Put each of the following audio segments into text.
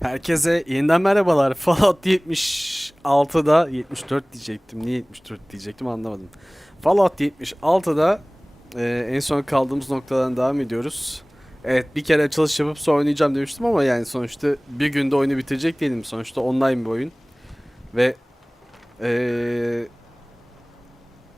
Herkese yeniden merhabalar. Fallout 76'da 74 diyecektim. Niye 74 diyecektim anlamadım. Fallout 76'da e, en son kaldığımız noktadan devam ediyoruz. Evet bir kere açılış yapıp sonra oynayacağım demiştim ama yani sonuçta bir günde oyunu bitirecek değilim. Sonuçta online bir oyun. Ve e,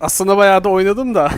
aslında bayağı da oynadım da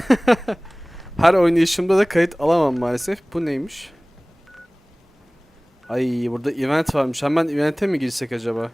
her oynayışımda da kayıt alamam maalesef. Bu neymiş? Ay burada event varmış. Hemen event'e mi girsek acaba?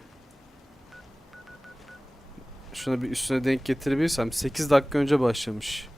Şuna bir üstüne denk getirebilirsem 8 dakika önce başlamış.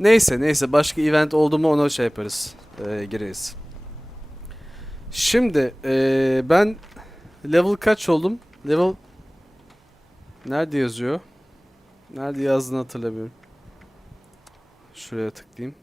Neyse neyse başka event oldu mu ona şey yaparız. Ee, gireriz. Şimdi ee, ben level kaç oldum? Level nerede yazıyor? Nerede yazdığını hatırlamıyorum. Şuraya tıklayayım.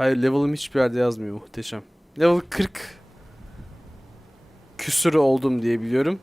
Hayır level'ım hiçbir yerde yazmıyor muhteşem. Level 40 küsür oldum diye biliyorum.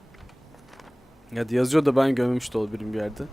Ya yazıyor da ben görmemiş de olabilirim bir yerde.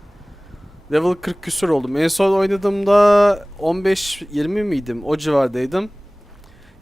Level 40 küsür oldum. En son oynadığımda 15-20 miydim? O civardaydım.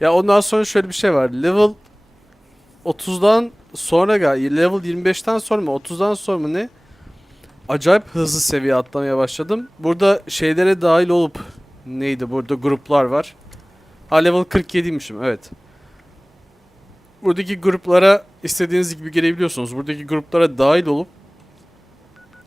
Ya ondan sonra şöyle bir şey var. Level 30'dan sonra galiba level 25'ten sonra mı 30'dan sonra mı ne? Acayip hızlı seviye atlamaya başladım. Burada şeylere dahil olup neydi burada gruplar var. Ha level 47'ymişim evet. Buradaki gruplara istediğiniz gibi girebiliyorsunuz. Buradaki gruplara dahil olup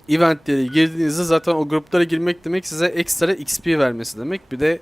eventlere girdiğinizde zaten o gruplara girmek demek size ekstra XP vermesi demek. Bir de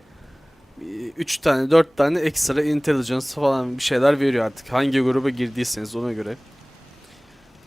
3 tane 4 tane ekstra intelligence falan bir şeyler veriyor artık. Hangi gruba girdiyseniz ona göre.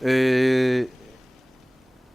Ee,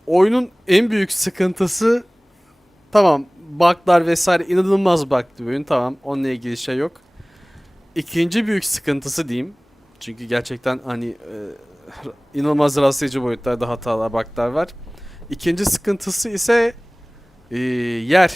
oyunun en büyük sıkıntısı tamam bug'lar vesaire inanılmaz bug'lı bir oyun tamam onunla ilgili şey yok. İkinci büyük sıkıntısı diyeyim. Çünkü gerçekten hani e, inanılmaz rahatsız boyutlarda hatalar bug'lar var. İkinci sıkıntısı ise e, yer.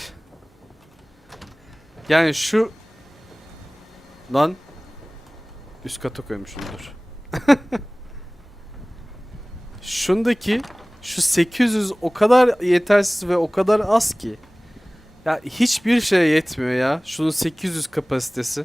Yani şu lan üst kata koymuşum dur. Şundaki şu 800 o kadar yetersiz ve o kadar az ki. Ya hiçbir şeye yetmiyor ya. Şunun 800 kapasitesi.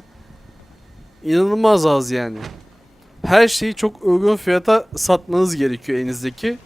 İnanılmaz az yani. Her şeyi çok uygun fiyata satmanız gerekiyor elinizdeki.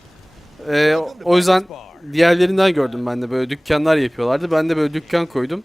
Ee, o yüzden diğerlerinden gördüm ben de böyle dükkanlar yapıyorlardı. Ben de böyle dükkan koydum.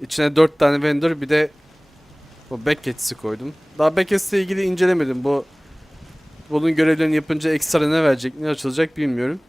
İçine 4 tane vendor bir de bu Beckett'si koydum. Daha Beckett'le ilgili incelemedim. Bu bunun görevlerini yapınca ekstra ne verecek, ne açılacak bilmiyorum.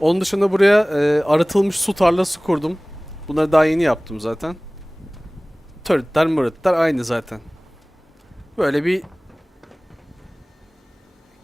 Onun dışında buraya e, arıtılmış su tarlası kurdum. Bunları daha yeni yaptım zaten. Turretler mırıtlar aynı zaten. Böyle bir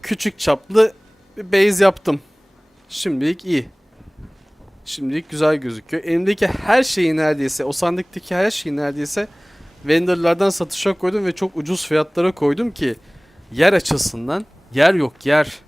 küçük çaplı bir base yaptım. Şimdilik iyi. Şimdilik güzel gözüküyor. Elimdeki her şeyi neredeyse, o sandıktaki her şeyi neredeyse vendorlardan satışa koydum ve çok ucuz fiyatlara koydum ki yer açısından yer yok yer.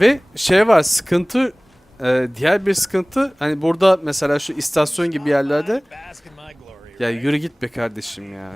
Ve şey var sıkıntı e, diğer bir sıkıntı hani burada mesela şu istasyon gibi yerlerde ya yürü git be kardeşim ya.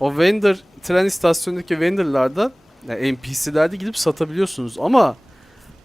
O vendor tren istasyonundaki vendorlarda yani NPC'lerde gidip satabiliyorsunuz ama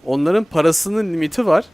onların parasının limiti var.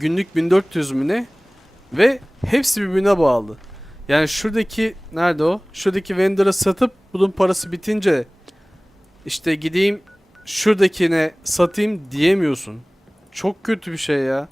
Günlük 1400 mü ne? Ve hepsi birbirine bağlı. Yani şuradaki nerede o? Şuradaki vendor'a satıp bunun parası bitince işte gideyim şuradakine satayım diyemiyorsun. Çok kötü bir şey ya.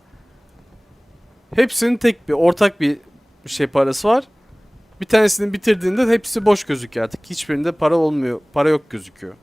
Hepsinin tek bir ortak bir şey parası var. Bir tanesini bitirdiğinde hepsi boş gözüküyor artık. Hiçbirinde para olmuyor. Para yok gözüküyor.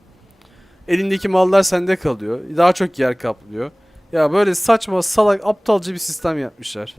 Elindeki mallar sende kalıyor. Daha çok yer kaplıyor. Ya böyle saçma salak aptalca bir sistem yapmışlar.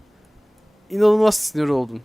İnanılmaz sinir oldum.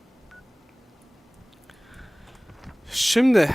Şimdi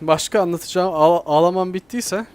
başka anlatacağım ağ- ağlamam bittiyse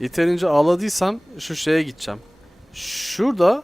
yeterince ağladıysam şu şeye gideceğim. Şurada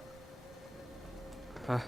Heh,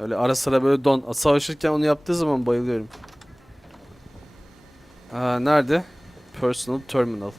öyle ara sıra böyle don savaşırken onu yaptığı zaman bayılıyorum. Aa, nerede? Personal Terminal.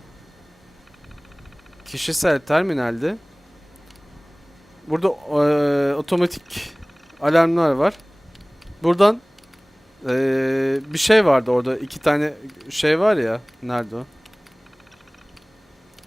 Kişisel terminalde burada eee, otomatik alarmlar var. Buradan eee, bir şey vardı orada. iki tane şey var ya. Nerede o?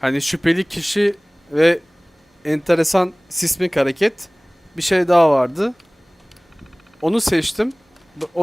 Hani şüpheli kişi ve enteresan sismik hareket. Bir şey daha vardı. Onu seçtim.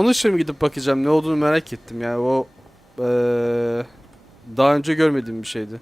İçin mi gidip bakacağım? Ne olduğunu merak ettim yani o eee, daha önce görmediğim bir şeydi.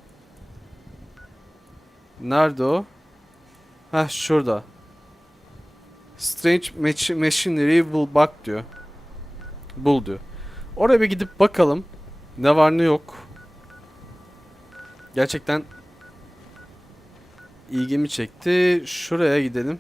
Nerede o? Heh şurada. Strange Mach- Machinery bul bak diyor. Bul diyor. Oraya bir gidip bakalım. Ne var ne yok. Gerçekten ilgimi çekti. Şuraya gidelim.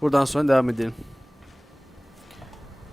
Buradan sonra devam edelim.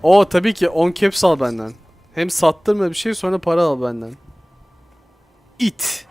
O tabii ki 10 caps al benden. Hem sattırma bir şey sonra para al benden. It.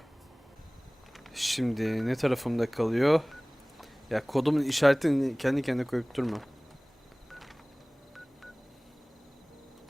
Şimdi ne tarafımda kalıyor? Ya kodumun işaretini kendi kendine koyup durma.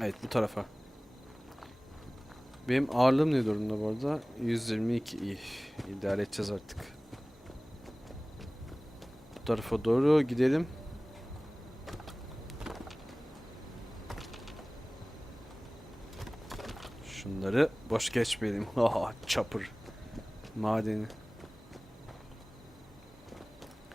Evet bu tarafa. Benim ağırlığım ne durumda bu arada? 122 iyi. İdare edeceğiz artık. Bu tarafa doğru gidelim. Şunları boş geçmeyelim. Haha çapır. Madeni.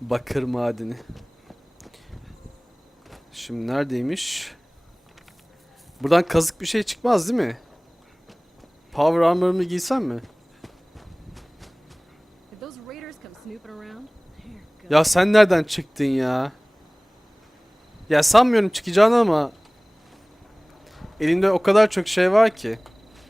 Bakır madeni. Şimdi neredeymiş? Buradan kazık bir şey çıkmaz değil mi? Power armor'ımı giysem mi? Ya sen nereden çıktın ya? Ya sanmıyorum çıkacağını ama elinde o kadar çok şey var ki.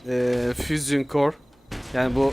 Ee, Fusion Core. Yani bu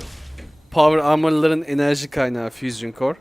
Power Armor'ların enerji kaynağı Fusion Core.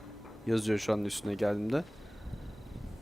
Yazıyor şu an üstüne geldiğimde.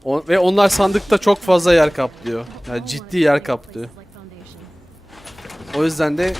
O, ve onlar sandıkta çok fazla yer kaplıyor. Yani ciddi yer kaplıyor. O yüzden de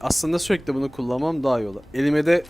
aslında sürekli bunu kullanmam daha iyi olur. Elime de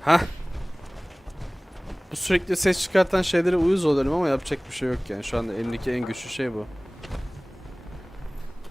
Hah. Bu sürekli ses çıkartan şeylere uyuz oluyorum ama yapacak bir şey yok yani. Şu anda elimdeki en güçlü şey bu.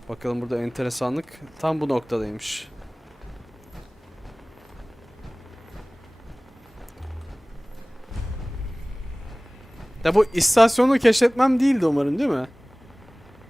Bakalım burada enteresanlık tam bu noktadaymış. Ya bu istasyonu keşfetmem değildi umarım değil mi?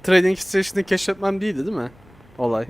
Trading Station'ı keşfetmem değildi değil mi? Olay.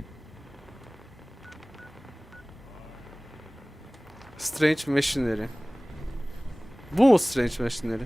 Strange Machinery. Bu mu Strange Machinery?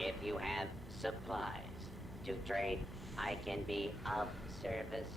If you have supplies to trade, I can be of service.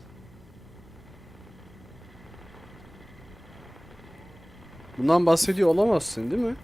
Bundan bahsediyor olamazsın değil mi?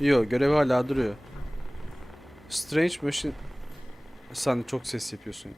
Yo görevi hala duruyor. Strange Machine... Sen çok ses yapıyorsun.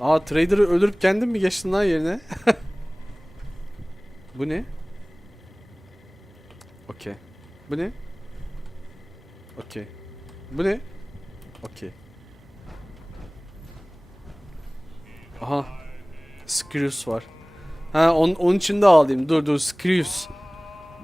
Aa Trader'ı öldürüp kendin mi geçtin lan yerine? Bu ne? Okey. Bu ne? Okey. Bu ne? Okey. Aha. Screws var. Ha on, onun için de alayım. Dur dur Screws.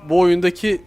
Bu oyundaki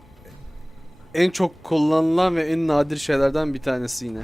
en çok kullanılan ve en nadir şeylerden bir tanesi yine.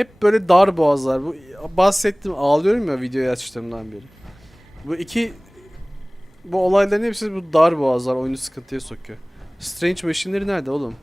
Hep böyle dar boğazlar. Bu bahsettim ağlıyorum ya videoyu açtığımdan beri. Bu iki bu olayların hepsi bu dar boğazlar oyunu sıkıntıya sokuyor. Strange Machine'leri nerede oğlum?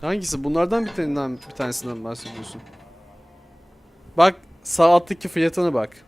Hangisi? Bunlardan bir tanesinden, bir tanesinden bahsediyorsun. Bak sağ alttaki fiyatına bak.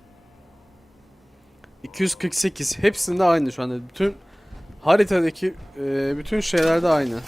248. Hepsinde aynı şu anda. Bütün haritadaki e, bütün şeylerde aynı.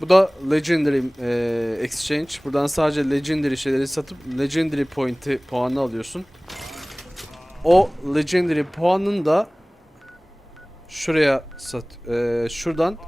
Bu da Legendary e, Exchange. Buradan sadece Legendary şeyleri satıp Legendary Point'i puanı alıyorsun. O Legendary puanın da şuraya sat e, şuradan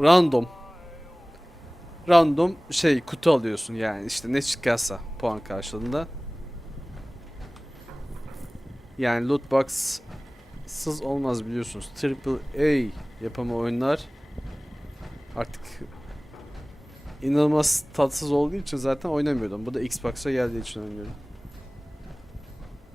random random şey kutu alıyorsun yani işte ne çıkarsa puan karşılığında. Yani loot box sız olmaz biliyorsunuz. Triple A yapımı oyunlar artık inanılmaz tatsız olduğu için zaten oynamıyordum. Bu da Xbox'a geldiği için oynuyorum.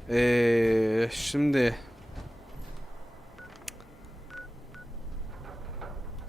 Eee şimdi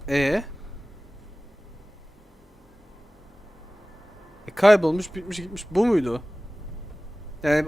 E E, kaybolmuş, bitmiş, gitmiş. Bu muydu? Yani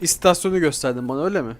istasyonu gösterdin bana öyle mi?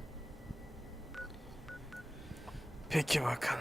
Peki bakalım.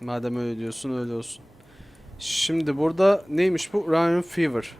Madem öyle diyorsun öyle olsun. Şimdi burada neymiş bu? Ryan Fever.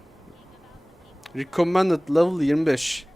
Recommended level 25.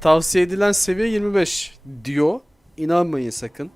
Tavsiye edilen seviye 25 diyor. İnanmayın sakın.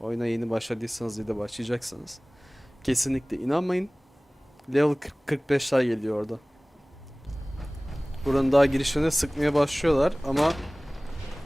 Oyuna yeni başladıysanız ya da başlayacaksanız. Kesinlikle inanmayın. Level 40 45'ler geliyor orada. Buranın daha girişine sıkmaya başlıyorlar ama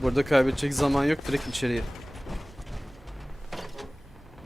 burada kaybedecek zaman yok direkt içeriye.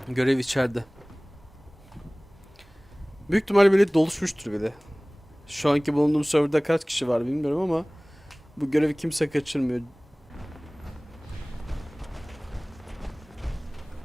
Görev içeride. Büyük ihtimalle böyle doluşmuştur bile. Şu anki bulunduğum serverda kaç kişi var bilmiyorum ama bu görevi kimse kaçırmıyor.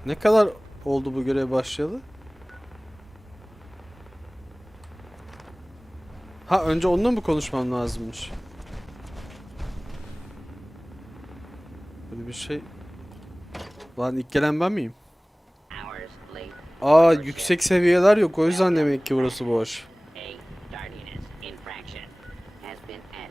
Ne kadar oldu bu görev başlayalı? Ha önce onunla mı konuşmam lazımmış? Böyle bir şey... Lan ilk gelen ben miyim? Aa yüksek seviyeler yok o yüzden demek ki burası boş.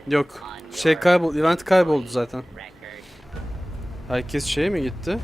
Yok. Şey your kaybol, event kayboldu zaten. Herkes şeye mi gitti?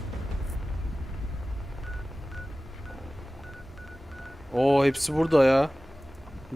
Oo hepsi burada ya.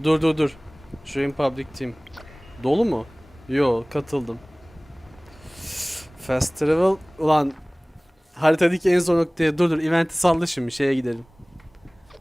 Dur dur dur. Join public team. Dolu mu? Yo katıldım. Fast travel ulan haritadaki en zor noktaya dur dur eventi salla şimdi şeye gidelim.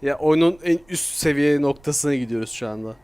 Ya oyunun en üst seviye noktasına gidiyoruz şu anda.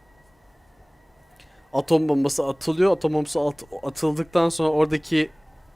Atom bombası atılıyor. Atom bombası at- atıldıktan sonra oradaki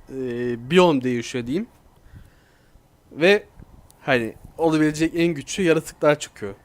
e, biyom değişiyor diyeyim. Ve hani olabilecek en güçlü yaratıklar çıkıyor.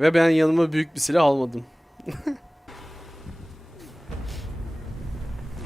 Ve ben yanıma büyük bir silah almadım.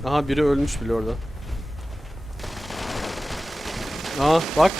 Aha biri ölmüş bile orada. Aha bak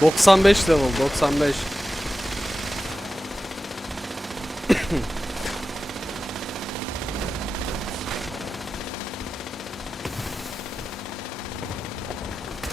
95 level 95.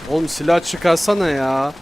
Oğlum silah çıkarsana ya.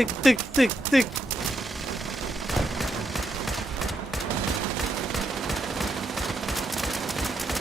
Tık tık tık tık.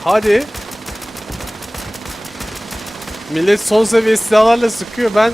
Hadi. Millet son seviye silahlarla sıkıyor. Ben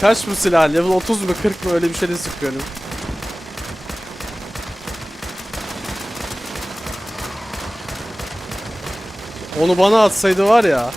kaç bu silah? Level 30 mu 40 mı öyle bir şeyle sıkıyorum. Onu bana atsaydı var ya.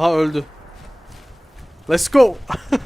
Aha öldü. Let's go.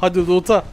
Hadi loot'a.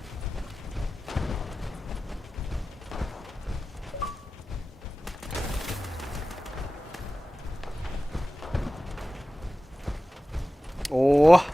Oh.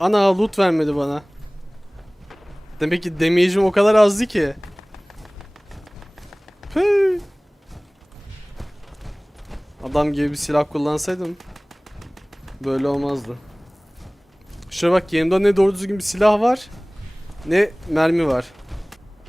Ana loot vermedi bana. Demek ki damage'im o kadar azdı ki. Adam gibi bir silah kullansaydım böyle olmazdı. Şuna bak yanımda ne doğru düzgün bir silah var ne mermi var.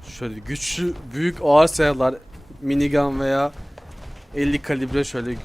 Şöyle güçlü büyük ağır silahlar minigun veya 50 kalibre şöyle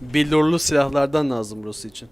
billurlu silahlardan lazım burası için.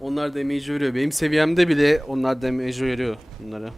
Onlar damage veriyor. Benim seviyemde bile onlar damage veriyor bunlara.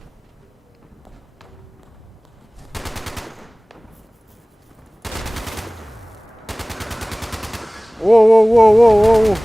Whoa whoa whoa whoa whoa.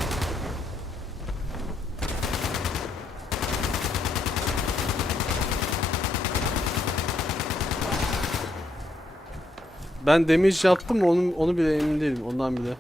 Ben damage yaptım mı onu, onu bile emin değilim ondan bile.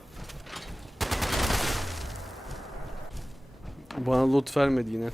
Bana loot vermedi yine.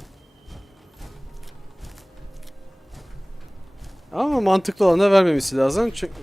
Ama mantıklı olana vermemesi lazım. Çünkü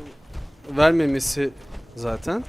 vermemesi zaten.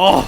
Oh!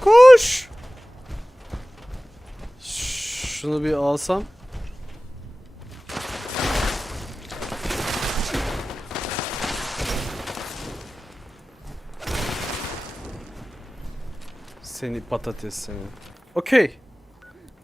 Koş! Şunu bir alsam. Seni patates seni. Okey.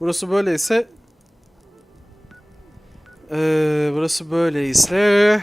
Burası böyleyse ee, burası böyleyse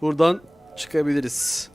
buradan çıkabiliriz.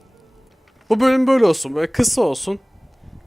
Bu bölüm böyle olsun. Böyle kısa olsun.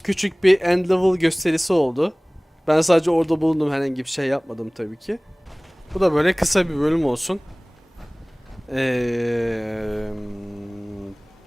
Küçük bir end level gösterisi oldu. Ben sadece orada bulundum. Herhangi bir şey yapmadım tabii ki. Bu da böyle kısa bir bölüm olsun. Ee,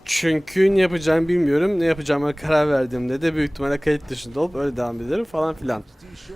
çünkü ne yapacağımı bilmiyorum. Ne yapacağıma karar verdiğimde de büyük ihtimalle kayıt dışında olup öyle devam ederim falan filan.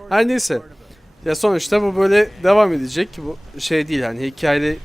Her neyse. Ya sonuçta bu böyle devam edecek. Bu şey değil hani hikayede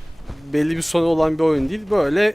belli bir sonu olan bir oyun değil. Böyle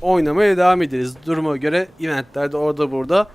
oynamaya devam ederiz. Duruma göre eventlerde orada burada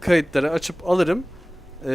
kayıtları açıp alırım. Ee,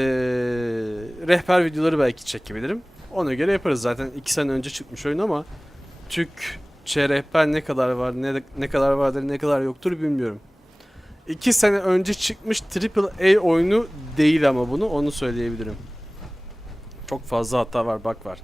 rehber videoları belki çekebilirim. Ona göre yaparız zaten. 2 sene önce çıkmış oyun ama Türkçe rehber ne kadar var, ne, ne kadar vardır, ne kadar yoktur bilmiyorum. 2 sene önce çıkmış AAA oyunu değil ama bunu onu söyleyebilirim. Çok fazla hata var, bak var.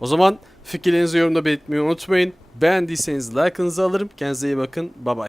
O zaman fikirlerinizi yorumda belirtmeyi unutmayın. Beğendiyseniz like'ınızı alırım. Kendinize iyi bakın. Bye bye.